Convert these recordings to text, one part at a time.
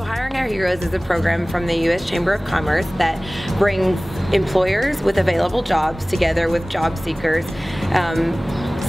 Hire Heroes is a program from the U.S. Chamber of Commerce that brings employers with available jobs together with job seekers um,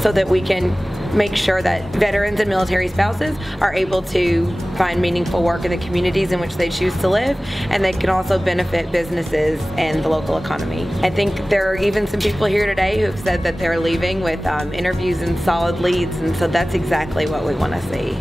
so that we can make sure that veterans and military spouses are able to find meaningful work in the communities in which they choose to live, and they can also benefit businesses and the local economy. I think there are even some people here today who've said that they're leaving with um, interviews and solid leads, and so that's exactly what we want to see.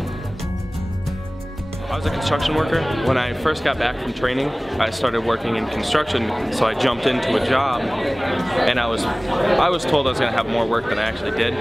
I was a construction worker. When I first got back from training, I started working in construction, so I jumped into a job and I was I was told I was going to have more work than I actually did.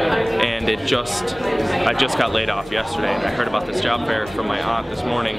And it just I just got laid off yesterday and I heard about this job fair from my aunt this morning.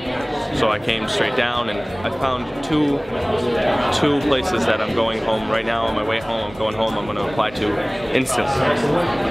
So I came straight down and I found two two places that I'm going home right now on my way home. I'm going home. I'm going to apply to instantly.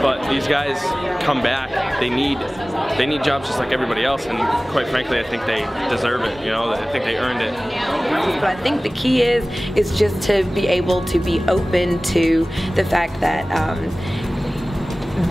But these guys come back. They need they need jobs just like everybody else and quite frankly frankly, I think they deserve it. You know, I think they earned it. But I think the key is is just to be able to be open to the fact that. Um,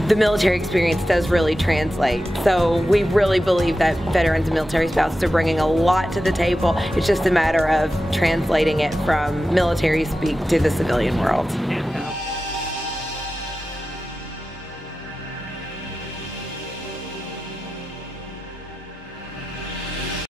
the military experience does really translate. So we really believe that veterans and military spouses are bringing a lot to the table. It's just a matter of translating it from military speak to the civilian world.